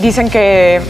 Dicen que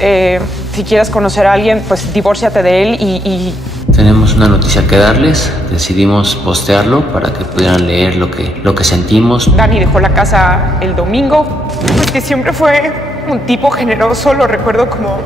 eh, si quieres conocer a alguien, pues divórciate de él y, y tenemos una noticia que darles, decidimos postearlo para que pudieran leer lo que, lo que sentimos. Dani dejó la casa el domingo, pues que siempre fue un tipo generoso, lo recuerdo como,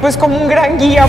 pues como un gran guía.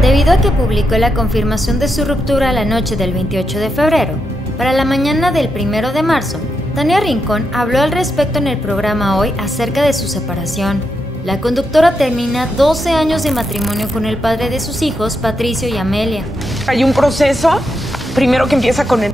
Debido a que publicó la confirmación de su ruptura la noche del 28 de febrero, para la mañana del 1 de marzo, Tania Rincón habló al respecto en el programa Hoy acerca de su separación. La conductora termina 12 años de matrimonio con el padre de sus hijos, Patricio y Amelia. Hay un proceso, primero que empieza con el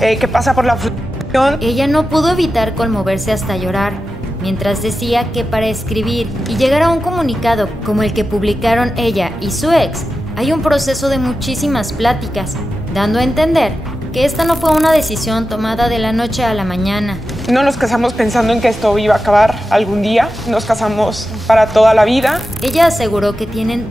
eh, que pasa por la frustración. Ella no pudo evitar conmoverse hasta llorar, mientras decía que para escribir y llegar a un comunicado como el que publicaron ella y su ex, hay un proceso de muchísimas pláticas, dando a entender que esta no fue una decisión tomada de la noche a la mañana. No nos casamos pensando en que esto iba a acabar algún día, nos casamos para toda la vida. Ella aseguró que tienen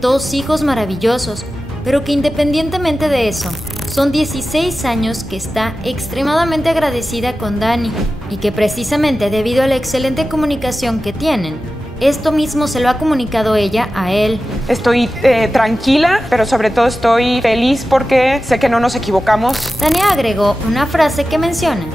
dos hijos maravillosos, pero que independientemente de eso, son 16 años que está extremadamente agradecida con Dani y que precisamente debido a la excelente comunicación que tienen, esto mismo se lo ha comunicado ella a él. Estoy eh, tranquila, pero sobre todo estoy feliz porque sé que no nos equivocamos. Tania agregó una frase que menciona,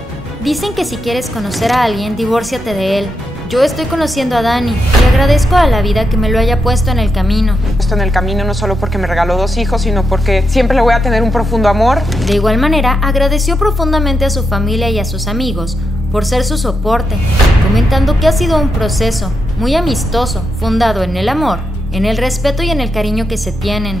dicen que si quieres conocer a alguien, divórciate de él. Yo estoy conociendo a Dani y agradezco a la vida que me lo haya puesto en el camino. Puesto en el camino no solo porque me regaló dos hijos, sino porque siempre le voy a tener un profundo amor. De igual manera, agradeció profundamente a su familia y a sus amigos por ser su soporte, comentando que ha sido un proceso muy amistoso, fundado en el amor en el respeto y en el cariño que se tienen.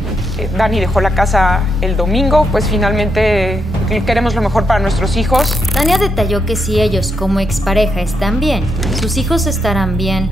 Eh, Dani dejó la casa el domingo, pues finalmente queremos lo mejor para nuestros hijos. Tania detalló que si ellos como expareja están bien, sus hijos estarán bien.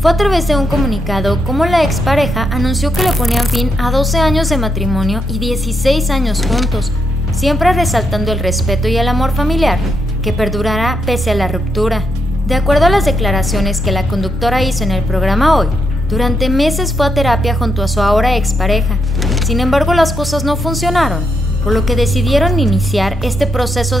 Fue a través de un comunicado como la expareja anunció que le ponían fin a 12 años de matrimonio y 16 años juntos, siempre resaltando el respeto y el amor familiar que perdurará pese a la ruptura. De acuerdo a las declaraciones que la conductora hizo en el programa hoy, durante meses fue a terapia junto a su ahora expareja. Sin embargo, las cosas no funcionaron, por lo que decidieron iniciar este proceso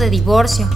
de divorcio.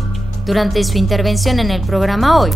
Durante su intervención en el programa Hoy,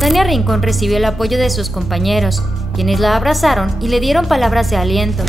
Tania Rincón recibió el apoyo de sus compañeros, quienes la abrazaron y le dieron palabras de aliento.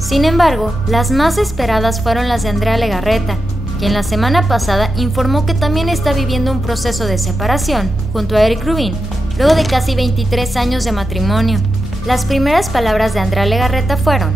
Sin embargo, las más esperadas fueron las de Andrea Legarreta, quien la semana pasada informó que también está viviendo un proceso de separación junto a Eric Rubin, luego de casi 23 años de matrimonio. Las primeras palabras de Andrea Legarreta fueron,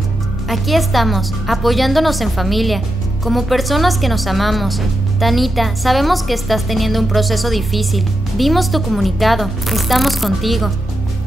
aquí estamos, apoyándonos en familia, como personas que nos amamos. Tanita, sabemos que estás teniendo un proceso difícil. Vimos tu comunicado, estamos contigo.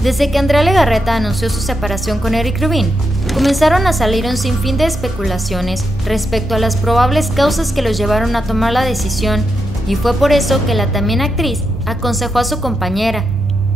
Desde que Andrea Legarreta anunció su separación con Eric Rubin, comenzaron a salir un sinfín de especulaciones respecto a las probables causas que los llevaron a tomar la decisión, y fue por eso que la también actriz aconsejó a su compañera.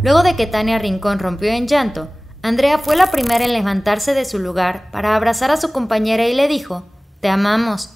Luego de que Tania Rincón rompió en llanto, Andrea fue la primera en levantarse de su lugar para abrazar a su compañera y le dijo, te amamos.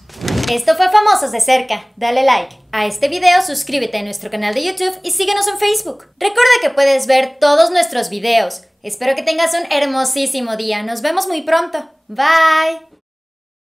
Esto fue Famosos de cerca. Dale like a este video, suscríbete a nuestro canal de YouTube y síguenos en Facebook. Recuerda que puedes ver todos nuestros videos. Espero que tengas un hermosísimo día. Nos vemos muy pronto. Bye.